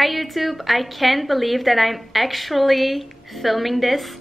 Hi YouTube, I can't believe that I'm actually filming this,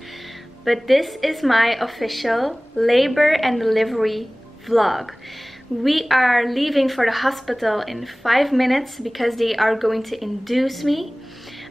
but this is my official labor and delivery vlog. We are leaving for the hospital in five minutes because they are going to induce me.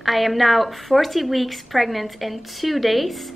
I am now 40 weeks pregnant in two days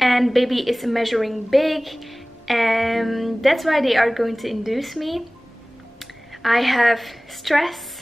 and baby is measuring big and that's why they are going to induce me. I have stress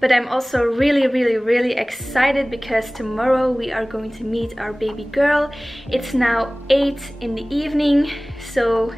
but I'm also really really really excited because tomorrow we are going to meet our baby girl. It's now 8 in the evening so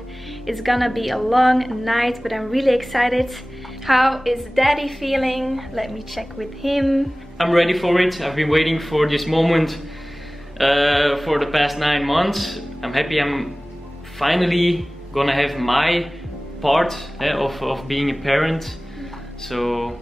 it's gonna be a long night but I'm really excited. How is daddy feeling? Let me check with him. I'm ready for it. I've been waiting for this moment uh, for the past nine months. I'm happy I'm finally gonna have my part eh, of, of being a parent. So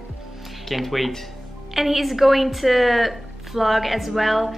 can't wait. And he's going to vlog as well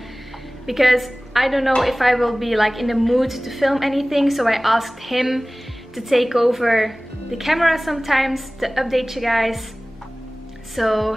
because I don't know if I will be like in the mood to film anything so I asked him to take over the camera sometimes to update you guys. So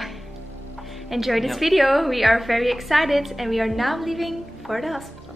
enjoy this yep. video. We are very excited and we are now leaving for the hospital.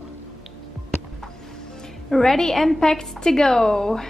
Ready and packed to go.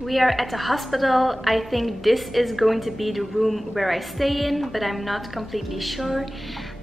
We are at the hospital. I think this is going to be the room where I stay in, but I'm not completely sure.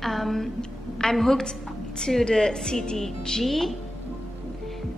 Um, I'm hooked to the CTG.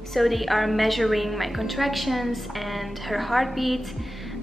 So they are measuring my contractions and her heartbeat.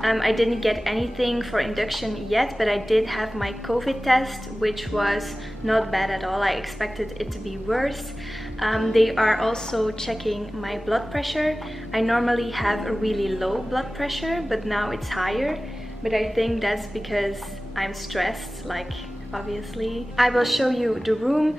Um, I didn't get anything for induction yet, but I did have my COVID test, which was not bad at all. I expected it to be worse. Um, they are also checking my blood pressure. I normally have a really low blood pressure, but now it's higher. But I think that's because I'm stressed, like obviously. I will show you the room,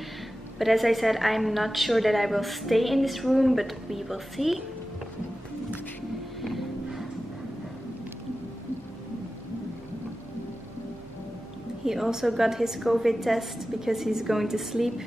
but as I said, I'm not sure that I will stay in this room, but we will see. He also got his COVID test because he's going to sleep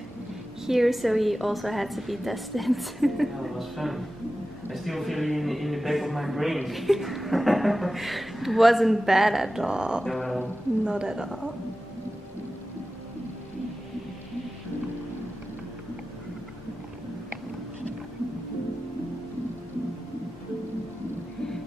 here, so he also had to be tested. yeah, it was fun. I still feel it in, in the back of my brain. it wasn't bad at all. No. Not at all.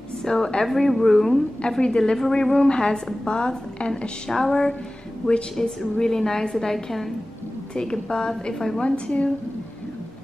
So every room, every delivery room has a bath and a shower which is really nice that I can take a bath if I want to.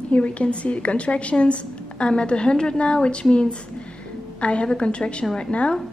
Here we can see the contractions. I'm at 100 now, which means I have a contraction right now.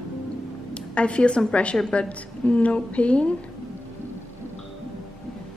I feel some pressure, but no pain.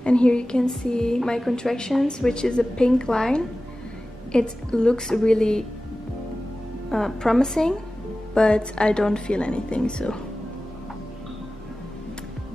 And here you can see my contractions, which is a pink line. It looks really uh, promising, but I don't feel anything, so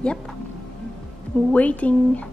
yep waiting.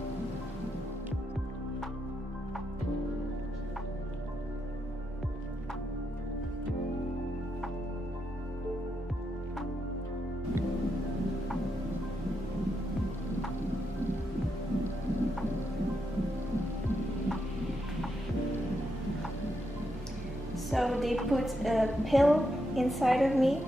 So they put a pill inside of me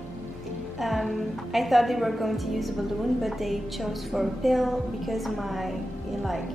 um, I thought they were going to use a balloon, but they chose for a pill because my like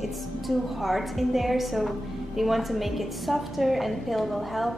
it's too hard in there, so they want to make it softer, and the pill will help.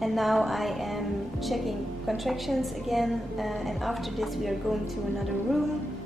And now I am checking contractions again, uh, and after this we are going to another room.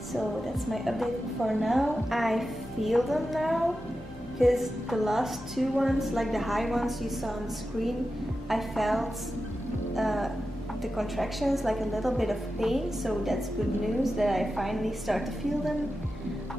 So that's my update for now. I feel them now because the last two ones, like the high ones you saw on screen, I felt uh, the contractions like a little bit of pain so that's good news that I finally start to feel them.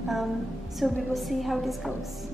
Um, so we will see how this goes.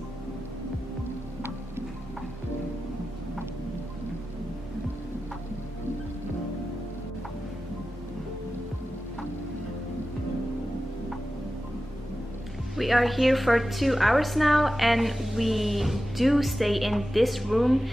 We are here for two hours now and we do stay in this room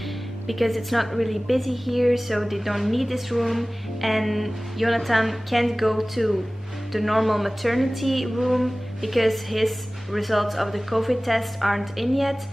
because it's not really busy here so they don't need this room. And Jonathan can't go to the normal maternity room because his results of the COVID test aren't in yet.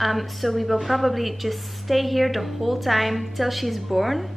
Um, so we will probably just stay here the whole time till she's born.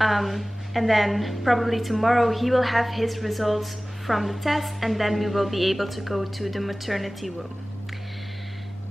Um, and then probably tomorrow he will have his results from the test and then we will be able to go to the maternity room.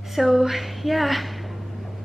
So yeah,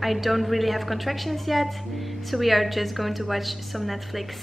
I don't really have contractions yet, so we are just going to watch some Netflix.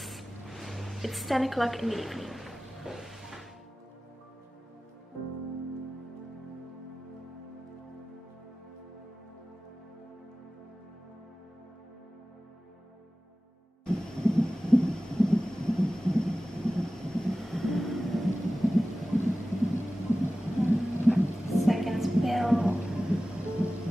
It's 10 o'clock in the evening.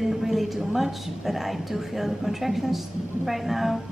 Didn't really do much, but I do feel the contractions right now.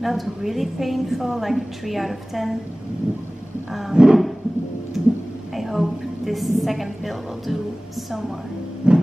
Not really painful, like a 3 out of 10. Um, I hope this second pill will do some more.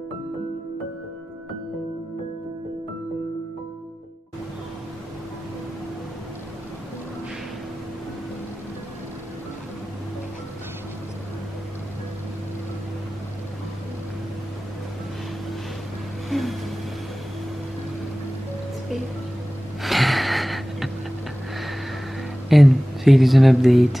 Zeg eens een update.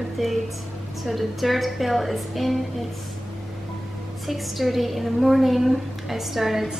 Update. So the third pill is in. It's 6.30 in the morning. I started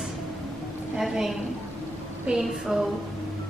having painful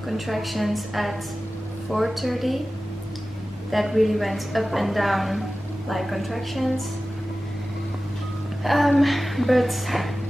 contractions at 4.30. That really went up and down like contractions. Um, but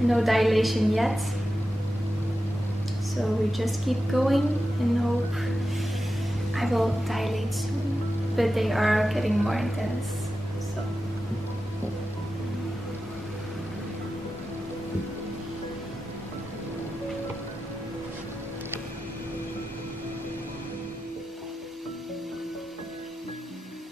no dilation yet. So we just keep going and hope I will dilate soon, but they are getting more intense. So.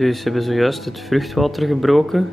Dus ze hebben zojuist het vruchtwater gebroken.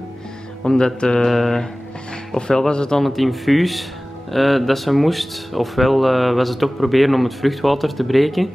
Omdat, uh, ofwel was het dan het infuus uh, dat ze moest, ofwel uh, was het toch proberen om het vruchtwater te breken.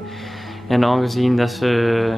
En aangezien dat ze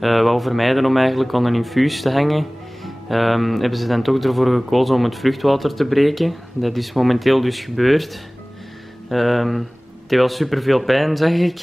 wou vermijden om eigenlijk aan een infuus te hangen, um, hebben ze dan toch ervoor gekozen om het vruchtwater te breken. Dat is momenteel dus gebeurd. Um, het heeft wel super veel pijn, zeg ik.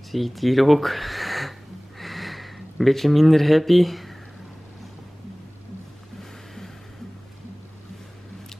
Zie je het hier ook. Een beetje minder happy.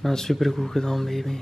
Maar super goed gedaan, baby.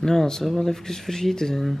Nou, dat zou wel even verschieten zijn.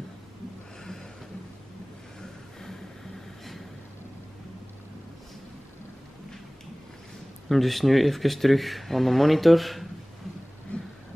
Dus nu even terug aan de monitor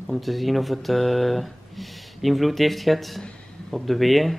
om te zien of het uh, invloed heeft gehad op de weeën.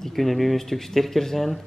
Die kunnen nu een stuk sterker zijn.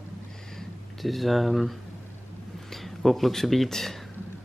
Dus um, hopelijk ze biedt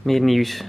meer nieuws.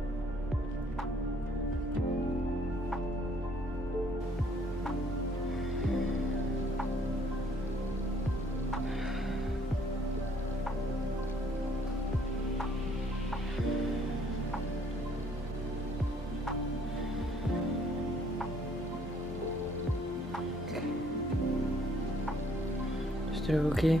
Oké?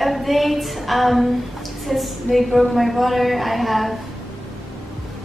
Update. Um, since they broke my water, I have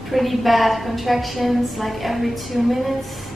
pretty bad contractions like every two minutes.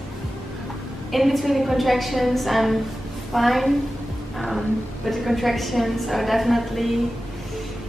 In between the contractions, I'm fine, um, but the contractions are definitely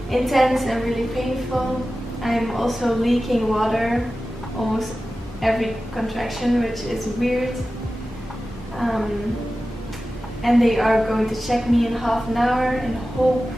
intense and really painful. I'm also leaking water almost every contraction, which is weird. Um, and they are going to check me in half an hour and hope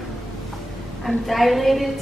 I'm dilated.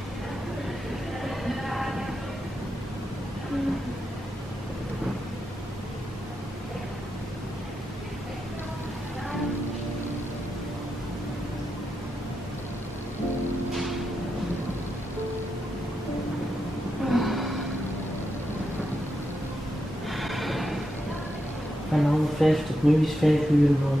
Van half vijf tot nu is vijf uur en.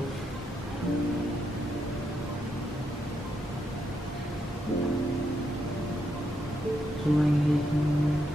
Zo lang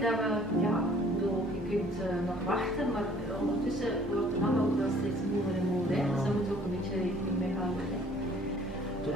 dat we, ja, ik bedoel, je kunt eh, nog wachten, maar ondertussen wordt de man ook wel steeds moeder en moeder. Hè? Dus daar moet ook een beetje rekening mee houden. Hè?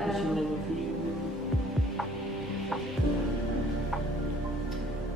Misschien nog een.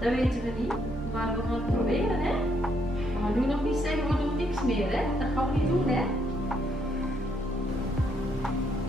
Dat weten we niet, maar we gaan het proberen. Hè? We gaan nu nog niet zeggen, we doen niks meer. Hè? Dat gaan we niet doen. Hè?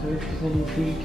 Toch even naar die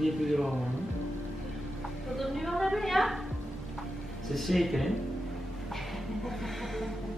diye bilir olmanın. Bulunuyorlar ya. Siz zeker?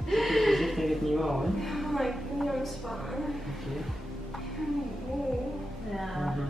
Je zegt dat ik niet wel, hè? Ja, maar ik ben niet ontspannen. Oké. Ja. Mhm.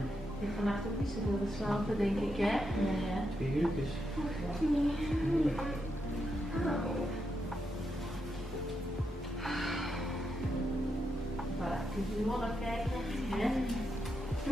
Ik heb vannacht ook niet zoveel geslapen, denk ik, hè? Ja, ja. Twee uur dus. Nee. Voilà, kun je morgen kijken, hè?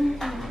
Mhm.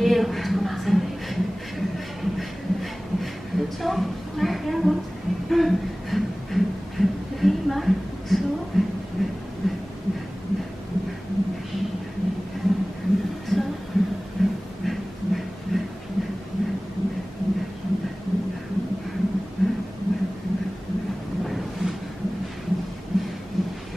예, 그랬구나 생각해요.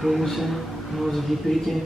průmušeno, nebo s výprytím,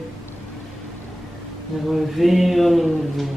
nebo je nebo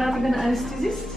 De anesthesist.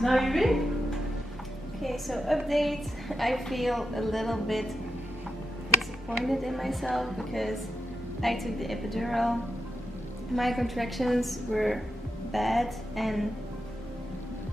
Now you in? Okay, so update. I feel a little bit disappointed in myself because I took the epidural. My contractions were bad and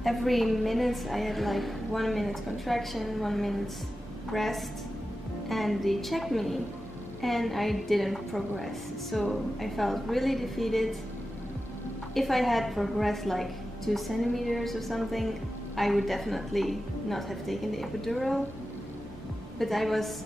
every minute I had like one minute contraction, one minute rest and they checked me and I didn't progress. So I felt really defeated. If I had progressed like two centimeters or something, I would definitely not have taken the epidural. But I was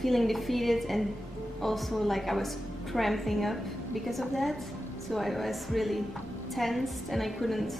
feeling defeated and also like I was cramping up because of that. So I was really tensed and I couldn't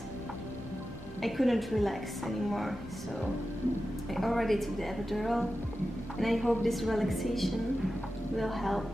I couldn't relax anymore. So I already took the epidural and I hope this relaxation will help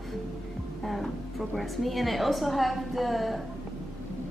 um, progress me. And I also have the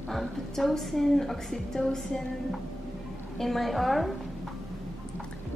um, pitocin, oxytocin in my arm.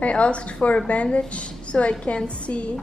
I asked for a bandage so I can't see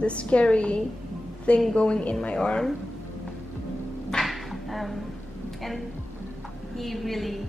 the scary thing going in my arm. Um, and he really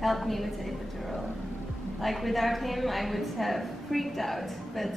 helped me with the epidural. Like without him, I would have freaked out, but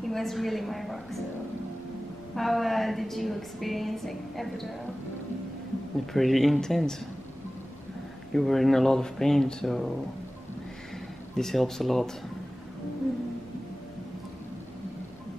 he was really my rock. So, how uh, did you experience like, epidural? Pretty intense. You were in a lot of pain, so this helps a lot.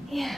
Yeah.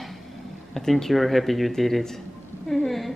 I think you're happy you did it. hmm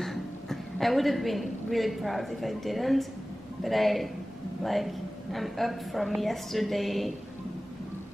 I would have been really proud if I didn't, but I like I'm up from yesterday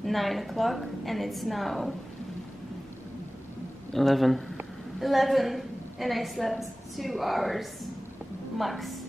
nine o'clock and it's now 11. and I slept two hours max.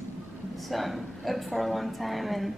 So I'm up for a long time and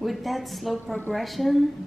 with that slow progression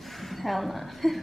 hell no.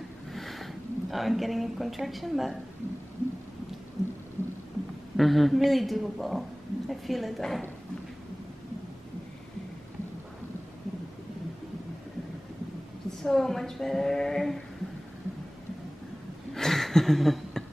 I'm getting a contraction but Mm-hmm. really doable. I feel it though. So much better.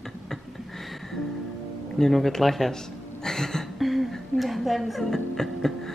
Nu nog het lachgas. Ja, dat is het.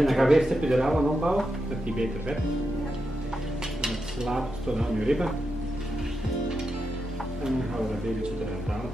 En dan gaan we eerst epiduralen opbouwen, dat die beter werkt. En het slaapt tot aan je ribben. En dan gaan we dat babytje eruit halen.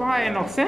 Zwaaien nog, hè?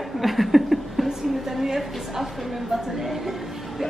Misschien moet dat nu even af voor mijn batterij.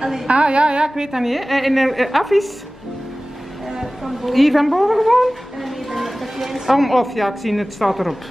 Allee, Ah ja, ja, ik weet dat niet. hè. En uh, afis? eh, van boven. Hier van boven gewoon? Eh, nee, kleinste. Om of, ja, ik zie het, staat erop.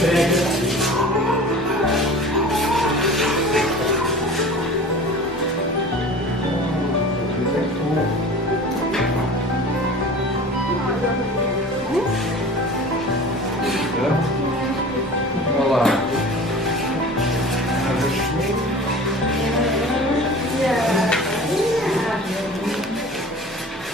Jolien,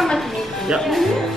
hè. Papa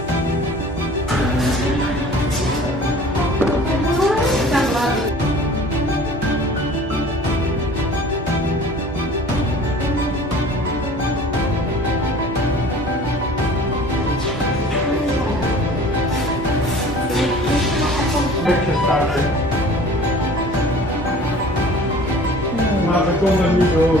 Maar ze komen er niet door.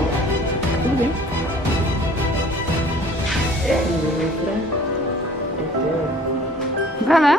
Wel hè?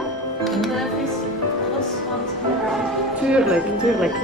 Los, want Tuurlijk, tuurlijk.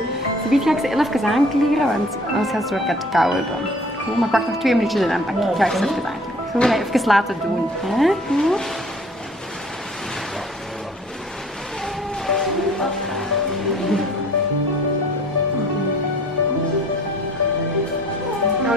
Ze ga ik ze even aankleren, want anders gaat ze te kou hebben. Goed, maar ik wacht nog twee minuutjes en dan pak ik. Ik ga ik ze even aankleren. Gewoon even laten doen. Hè?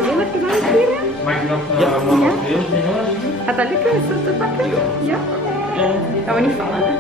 Ini masih lagi não Ya. Kata dia kan sesuatu pakai. É Kamu ini salah.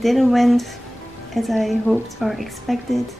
Didn't went as I hoped or expected.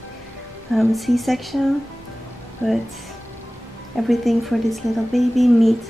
Um, C-section, but everything for this little baby. Meet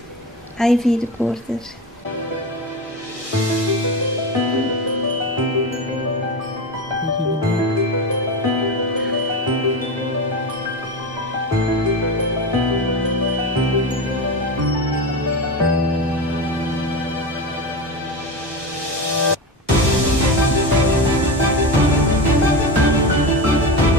Ivy De Poorter.